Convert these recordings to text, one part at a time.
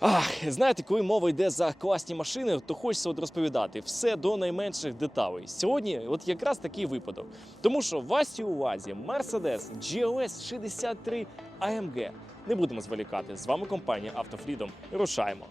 Ах, знаєте, коли мова йде за класні машини, то хочеться от розповідати все до найменших деталей. Сьогодні, от якраз такий випадок. Тому що в вашій увазі Mercedes GLS 63 AMG. Не будемо зволікати. З вами компанія Автофрідом. Рушаємо.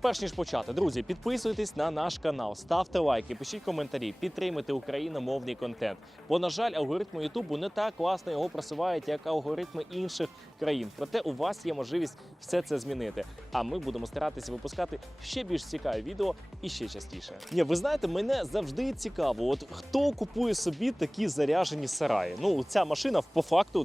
Перш ніж почати, друзі, підписуйтесь на наш канал, ставте лайки, пишіть коментарі, підтримуйте україномовний контент. Бо, на жаль, алгоритми Ютубу не так класно його просувають, як алгоритми інших країн. Проте у вас є можливість все це змінити. А ми будемо старатися випускати ще більш цікаві відео і ще частіше. Ні, ви знаєте, мене завжди цікаво, от хто купує собі такі заряжені сараї. Ну, ця машина по факту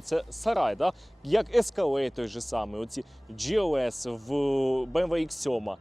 це сарай, да? як Escalade той же самий, оці GLS в BMW X7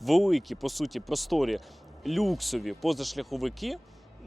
великі, по суті, просторі, люксові позашляховики,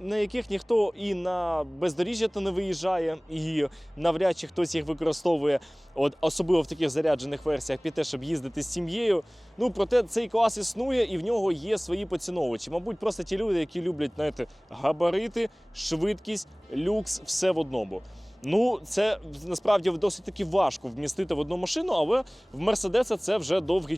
на яких ніхто і на бездоріжжя то не виїжджає, і навряд чи хтось їх використовує, от особливо в таких заряджених версіях, під те, щоб їздити з сім'єю. Ну проте цей клас існує і в нього є свої поціновувачі. Мабуть, просто ті люди, які люблять знаєте, габарити, швидкість, люкс, все в одному. Ну, це насправді досить таки важко вмістити в одну машину, але в Мерседеса це вже довгий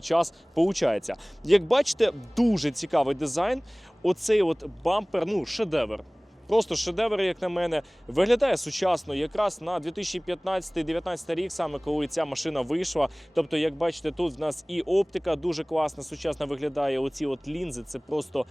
час получається. Як бачите, дуже цікавий дизайн. Оцей от бампер, ну, шедевр. Просто шедевр, як на мене, виглядає сучасно, якраз на 2015-2019 рік, саме коли ця машина вийшла. Тобто, як бачите, тут в нас і оптика дуже класна, сучасно виглядає. Оці от лінзи, це просто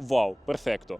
вау, перфекто.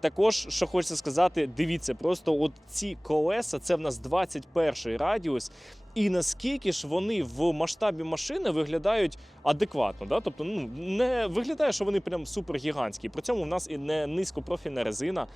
Також, що хочеться сказати, дивіться, просто от ці колеса, це в нас 21 радіус. І наскільки ж вони в масштабі машини виглядають адекватно, да? тобто ну не виглядає, що вони прям супергігантські. При цьому в нас і не низькопрофільна резина.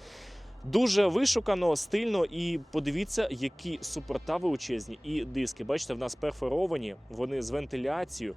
Дуже вишукано, стильно, і подивіться, які супорта величезні і диски. Бачите, в нас перфоровані, вони з вентиляцією,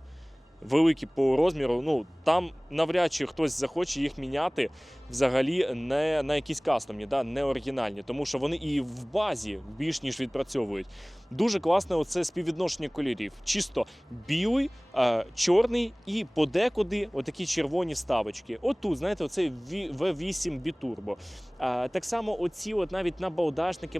великі по розміру. Ну там навряд чи хтось захоче їх міняти взагалі не на якісь кастомні, да, не оригінальні, тому що вони і в базі більш ніж відпрацьовують. Дуже класне оце співвідношення кольорів. Чисто білий, е, чорний і подекуди отакі червоні вставочки. Отут, знаєте, оцей V8 бітурбо. Е, так само оці, от навіть на балдашники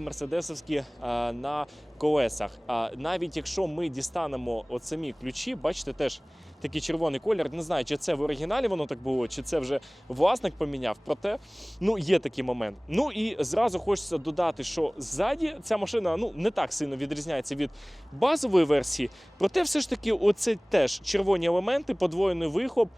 мерседесовські е, на колесах. А навіть якщо ми дістанемо от самі ключі, бачите, теж такий червоний колір. Не знаю, чи це в оригіналі воно так було, чи це вже власник поміняв. Проте ну є такий момент. Ну і зразу хочеться додати, що ззаді ця машина ну не так сильно відрізняється від базової версії. Проте, все ж таки, оце теж червоні елементи, подвоєний вихоп.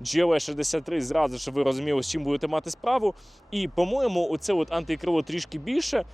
GLE63 зразу, щоб ви розуміли, з чим будете мати справу. І, по-моєму, оце от антикрило трішки більше.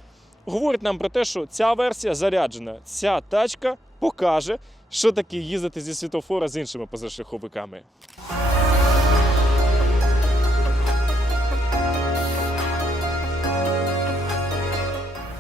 Говорить нам про те, що ця версія заряджена. Ця тачка покаже, що таке їздити зі світофора з іншими позашляховиками.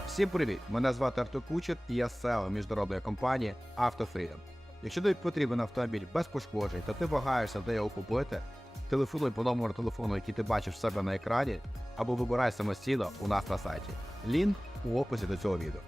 Всім привіт! Мене звати Артур Кучер і я SEO міжнародної компанії AutoFreedom. Якщо тобі потрібен автомобіль без пошкоджень та ти вагаєшся, де його купити, телефонуй по номеру телефону, який ти бачиш в себе на екрані, або вибирай самостійно у нас на сайті. Лінк у описі до цього відео.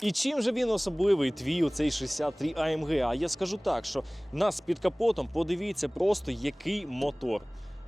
І чим же він особливий твій оцей 63 AMG? А я скажу так, що в нас під капотом подивіться просто який мотор.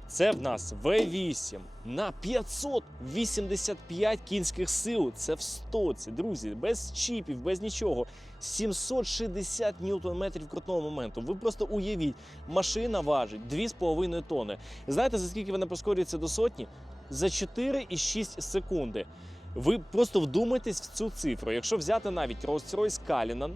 Це в нас V8 на 585 кінських сил. Це в стоці, друзі, без чіпів, без нічого. 760 ньютон-метрів крутного моменту. Ви просто уявіть, машина важить 2,5 тонни. Знаєте, за скільки вона прискорюється до сотні? За 4,6 секунди. Ви просто вдумайтесь в цю цифру. Якщо взяти навіть Rolls-Royce Cullinan,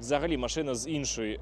взагалі машина з іншої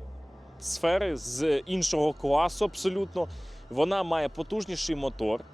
сфери, з іншого класу абсолютно, вона має потужніший мотор.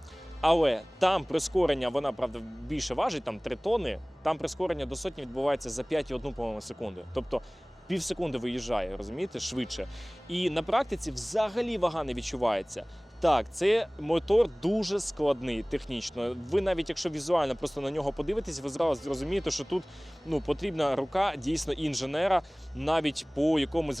Але там прискорення, вона правда більше важить, там 3 тонни. Там прискорення до сотні відбувається за 5,1 по-моєму, секунди. Тобто пів секунди виїжджає, розумієте, швидше. І на практиці взагалі вага не відчувається. Так, це мотор дуже складний технічно. Ви навіть якщо візуально просто на нього подивитесь, ви зразу зрозумієте, що тут ну, потрібна рука дійсно інженера, навіть по якомусь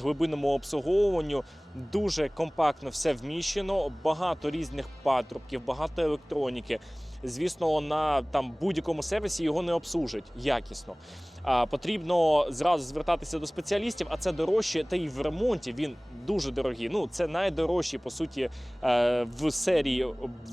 глибинному обслуговуванню. Дуже компактно все вміщено, багато різних патрубків, багато електроніки. звісно, на там будь-якому сервісі його не обслужать якісно. А, потрібно зразу звертатися до спеціалістів, а це дорожче, та й в ремонті він дуже дорогий. Ну це найдорожчий по суті е, в серії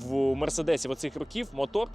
в Мерседесі оцих років мотор.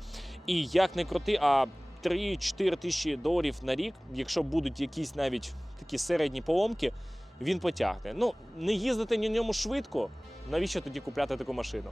І як не крути, а 3-4 тисячі доларів на рік, якщо будуть якісь навіть такі середні поломки, він потягне. Ну не їздити на ньому швидко. Навіщо тоді купляти таку машину?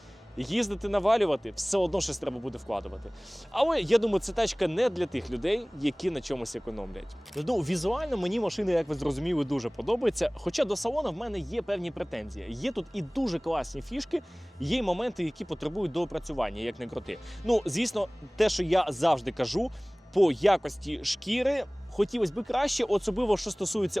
Їздити, навалювати, все одно щось треба буде вкладувати. Але я думаю, це тачка не для тих людей, які на чомусь економлять. Ну, візуально мені машина, як ви зрозуміли, дуже подобається. Хоча до салону в мене є певні претензії. Є тут і дуже класні фішки, є й моменти, які потребують доопрацювання, як не крути. Ну, звісно, те, що я завжди кажу, по якості шкіри. Хотілося б краще, особливо що стосується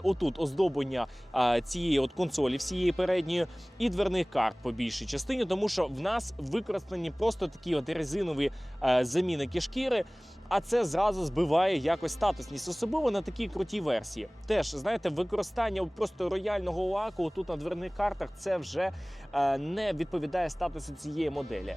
отут оздоблення а, цієї от консолі, всієї передньої, і дверних карт по більшій частині, тому що в нас використані просто такі от резинові е, замінники шкіри. А це зразу збиває якось статусність, особливо на такій крутій версії. Теж знаєте, використання просто рояльного лаку тут на дверних картах це вже е, не відповідає статусу цієї моделі.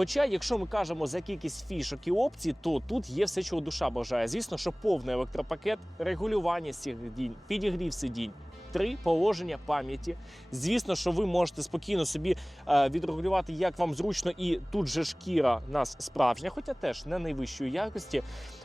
Хоча, якщо ми кажемо за кількість фішок і опцій, то тут є все, чого душа бажає. Звісно, що повний електропакет, регулювання сидінь, підігрів сидінь. Три положення пам'яті. Звісно, що ви можете спокійно собі е, відрегулювати, як вам зручно, і тут же шкіра нас справжня, хоча теж не найвищої якості.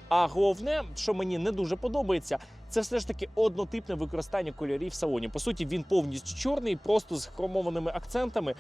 А головне, що мені не дуже подобається, це все ж таки однотипне використання кольорів в салоні. По суті, він повністю чорний, просто з хромованими акцентами.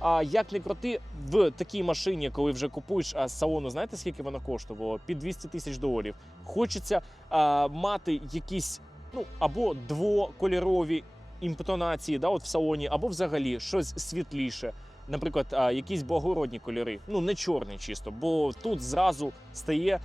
А як не крути, в такій машині, коли вже купуєш а, салону, знаєте скільки вона коштувала? Під 200 тисяч доларів. Хочеться а, мати якісь ну або двокольорові імпотонації, да, от в салоні, або взагалі щось світліше. Наприклад, якісь благородні кольори, ну не чорний чисто, бо тут зразу стає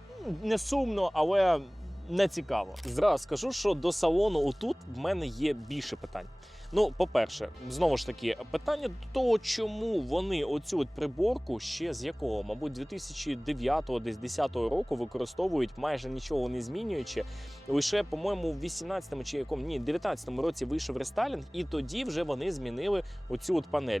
ну, не сумно, але не цікаво. Зразу скажу, що до салону отут в мене є більше питань. Ну, по-перше, знову ж таки, питання до того, чому вони оцю от приборку ще з якого, мабуть, 2009 десь 10 року використовують майже нічого не змінюючи. Лише, по-моєму, в 18-му чи якому ні, 19-му році вийшов рестайлінг, і тоді вже вони змінили оцю от панель.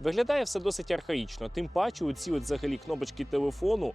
Виглядає все досить архаїчно. Тим паче, оці от взагалі кнопочки телефону.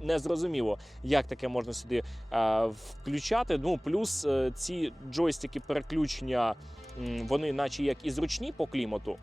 Не зрозуміло, як таке можна сюди е, включати. Ну плюс е, ці джойстики переключення, вони, наче як і зручні по клімату.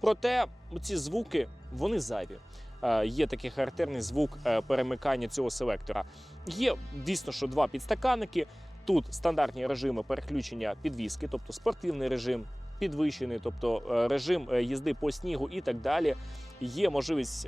Проте ці звуки вони зайві. Е, є такий характерний звук е, перемикання цього селектора. Є дійсно, що два підстаканники. Тут стандартні режими переключення підвіски, тобто спортивний режим, підвищений, тобто е, режим їзди по снігу і так далі. Є можливість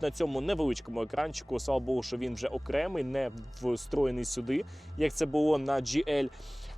на цьому невеличкому екранчику, слава Богу, що він вже окремий, не встроєний сюди, як це було на GL.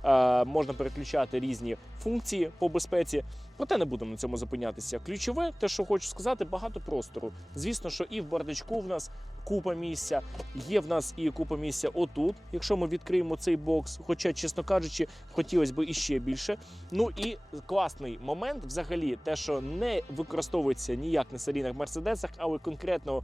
Е, Можна переключати різні функції по безпеці. Проте не будемо на цьому зупинятися. Ключове, те, що хочу сказати, багато простору. Звісно, що і в бардачку в нас купа місця. Є в нас і купа місця отут, якщо ми відкриємо цей бокс. Хоча, чесно кажучи, хотілося б іще більше. Ну і класний момент, взагалі, те, що не використовується ніяк на серійних мерседесах, але конкретно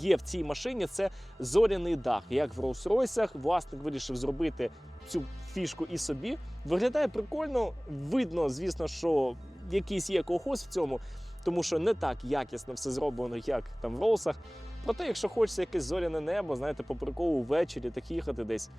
є в цій машині, це зоряний дах. Як в Rolls-Royce, власник вирішив зробити цю фішку і собі. Виглядає прикольно. Видно, звісно, що якийсь є колхоз в цьому, тому що не так якісно все зроблено, як там в Ролсах. Проте, якщо хочеться якесь зоряне небо, знаєте, по приколу ввечері так їхати десь,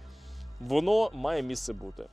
воно має місце бути.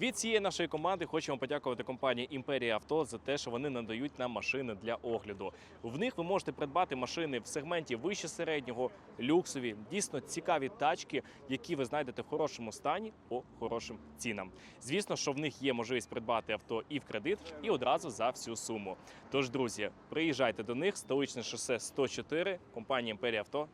Від цієї нашої команди хочемо подякувати компанії Імперія Авто за те, що вони надають нам машини для огляду. В них ви можете придбати машини в сегменті вище середнього, люксові, дійсно цікаві тачки, які ви знайдете в хорошому стані по хорошим цінам. Звісно, що в них є можливість придбати авто і в кредит, і одразу за всю суму. Тож, друзі, приїжджайте до них, столичне шосе 104, компанія Імперія Авто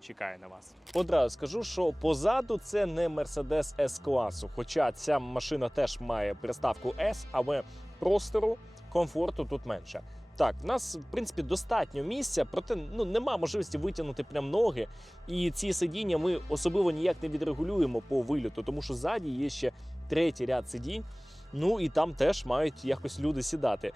чекає на вас. Одразу скажу, що позаду це не Mercedes S класу, хоча ця машина теж має приставку S, але простору, комфорту тут менше. Так, в нас в принципі достатньо місця, проте ну нема можливості витягнути прям ноги. І ці сидіння ми особливо ніяк не відрегулюємо по виліту, тому що ззаді є ще третій ряд сидінь. Ну і там теж мають якось люди сідати.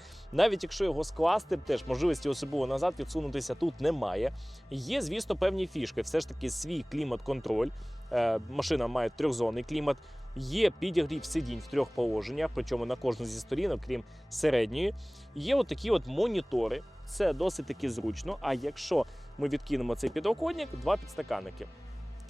Навіть якщо його скласти, теж можливості особливо назад відсунутися тут немає. Є, звісно, певні фішки. Все ж таки свій клімат-контроль. Е, машина має трьохзонний клімат. Є підігрів сидінь в трьох положеннях, причому на кожну зі сторін, окрім середньої. Є отакі от монітори. Це досить таки зручно. А якщо ми відкинемо цей підоконник, два підстаканники.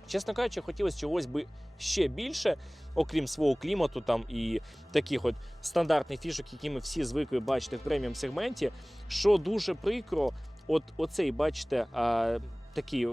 Чесно кажучи, хотілося чогось би ще більше, окрім свого клімату там і таких от стандартних фішок, які ми всі звикли бачити в преміум сегменті. Що дуже прикро, от оцей, бачите, а, такий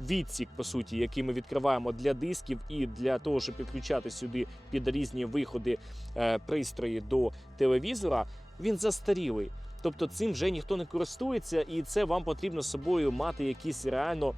відсік, по суті, який ми відкриваємо для дисків і для того, щоб підключати сюди під різні виходи е, пристрої до телевізора, він застарілий. Тобто цим вже ніхто не користується, і це вам потрібно з собою мати якісь реально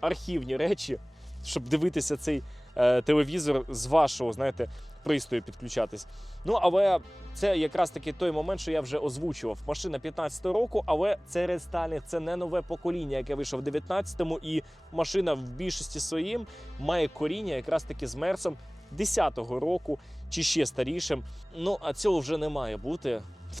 архівні речі, щоб дивитися цей е, телевізор з вашого, знаєте, пристрою підключатись. Ну, але це якраз таки той момент, що я вже озвучував. Машина 15-го року, але це рестайлінг, це не нове покоління, яке вийшло в 19-му, і машина в більшості своїм має коріння якраз таки з мерсом 10-го року чи ще старішим. Ну а цього вже не має бути в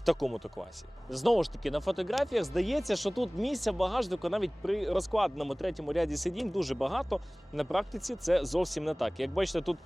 такому-то класі. Знову ж таки, на фотографіях здається, що тут місця багажнику навіть при розкладеному третьому ряді сидінь дуже багато. На практиці це зовсім не так. Як бачите, тут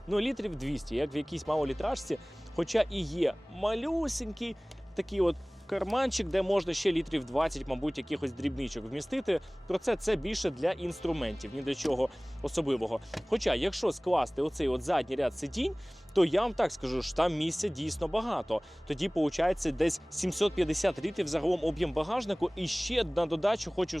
ну, літрів 200, як в якійсь малолітражці, хоча і є малюсенький такий от карманчик, де можна ще літрів 20, мабуть, якихось дрібничок вмістити. Про це це більше для інструментів, ні до чого особливого. Хоча, якщо скласти оцей от задній ряд сидінь, то я вам так скажу, що там місця дійсно багато. Тоді виходить десь 750 літрів загалом об'єм багажнику. І ще на додачу хочу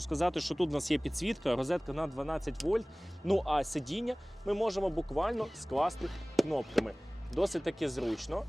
сказати, що тут у нас є підсвітка, розетка на 12 вольт. Ну а сидіння ми можемо буквально скласти кнопками. Досить таки зручно.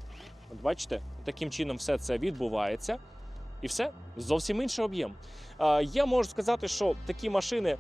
От бачите, таким чином все це відбувається. І все зовсім інший об'єм. Я можу сказати, що такі машини,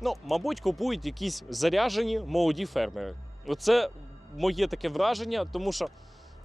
ну, мабуть, купують якісь заряжені молоді фермери. Оце моє таке враження, тому що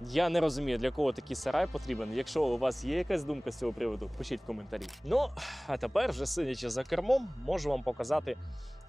я не розумію, для кого такий сарай потрібен. Якщо у вас є якась думка з цього приводу, пишіть в коментарі. Ну, а тепер, вже сидячи за кермом, можу вам показати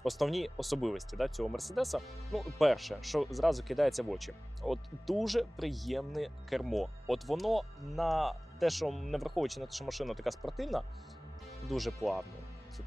основні особливості да, цього мерседеса. Ну, перше, що зразу кидається в очі, от дуже приємне кермо. От воно на те, що не враховуючи на те, що машина така спортивна, дуже плавно.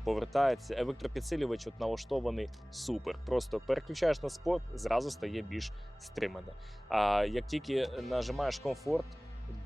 Повертається. Електропідсилювач от налаштований супер. Просто переключаєш на спорт, зразу стає більш стримане. А як тільки нажимаєш комфорт,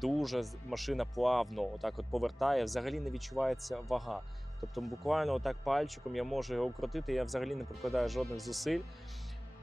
дуже машина плавно отак от повертає, взагалі не відчувається вага. Тобто, буквально отак пальчиком я можу його крутити, я взагалі не прикладаю жодних зусиль.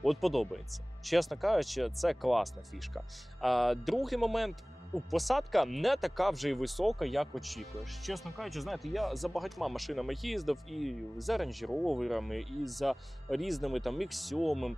От подобається. Чесно кажучи, це класна фішка. А другий момент. Посадка не така вже й висока, як очікуєш. Чесно кажучи, знаєте, я за багатьма машинами їздив і за Rover'ами, і за різними там X7,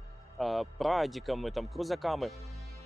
прадіками, там крузаками.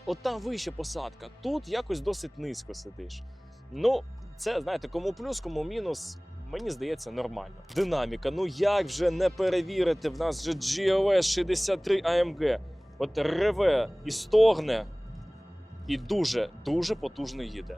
От там вища посадка. Тут якось досить низько сидиш. Ну, це знаєте, кому плюс, кому мінус. Мені здається, нормально. Динаміка. Ну як вже не перевірити? В нас же GLS 63 AMG. От реве і стогне, і дуже, дуже потужно їде.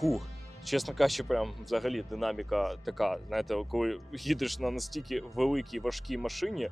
Фух. Чесно кажучи, прям взагалі динаміка така. Знаєте, коли їдеш на настільки великій важкій машині,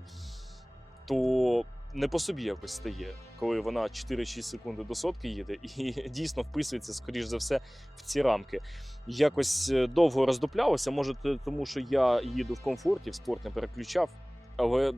то не по собі якось стає, коли вона 4-6 секунди до сотки їде і дійсно вписується, скоріш за все, в ці рамки. Якось е, довго роздуплялося, може, тому що я їду в комфорті, в спорт не переключав, але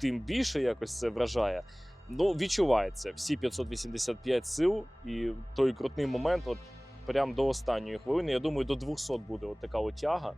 тим більше якось це вражає. Ну, відчувається всі 585 сил, і той крутний момент, от прям до останньої хвилини. Я думаю, до 200 буде от така от тяга.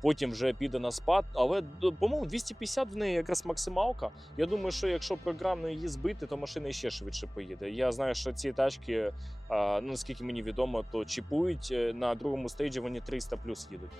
Потім вже піде на спад, але по-моєму 250 в неї якраз максималка. Я думаю, що якщо програмно її збити, то машина ще швидше поїде. Я знаю, що ці тачки, ну наскільки мені відомо, то чіпують е, на другому стейджі вони 300 плюс їдуть.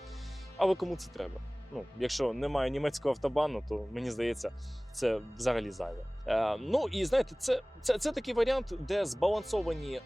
Але кому це треба? Ну, якщо немає німецького автобану, то мені здається, це взагалі зайве. Е, ну і знаєте, це, це, це такий варіант, де збалансовані е,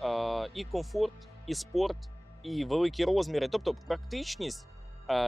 і комфорт, і спорт, і великі розміри, тобто практичність,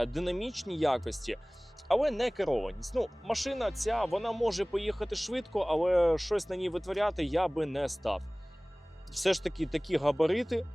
динамічні якості. Але не керованість. Ну, машина ця вона може поїхати швидко, але щось на ній витворяти я би не став. Все ж таки, такі габарити, е,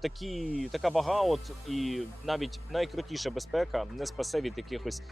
такі, така вага, от і навіть найкрутіша безпека не спасе від якихось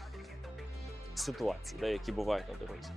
ситуацій, да, які бувають на дорозі.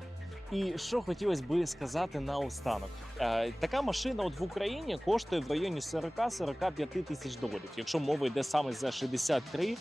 І що хотілося би сказати наостанок. Е, така машина от в Україні коштує в районі 40-45 тисяч доларів, якщо мова йде саме за 63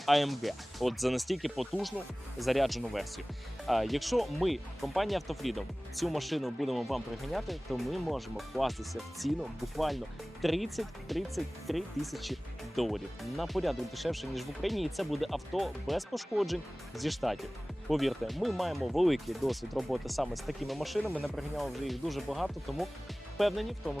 AMG, от за настільки потужну заряджену версію. А якщо ми, компанія Автофрідом, цю машину будемо вам приганяти, то ми можемо вкластися в ціну буквально 30-33 тисячі доларів на порядок дешевше ніж в Україні, і це буде авто без пошкоджень зі штатів. Повірте, ми маємо великий досвід роботи саме з такими машинами. Наприганяли вже їх дуже багато, тому впевнені в тому,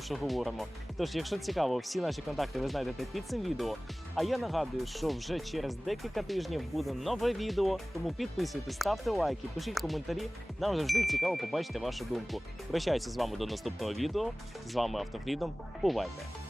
що говоримо. Тож, якщо цікаво, всі наші контакти ви знайдете під цим відео. А я нагадую, що вже через декілька тижнів буде нове відео. Тому підписуйтесь, ставте лайки, пишіть коментарі. Нам завжди цікаво побачити вашу думку. Прощаюся з вами до наступного відео. З вами Автофрідом. Бувайте!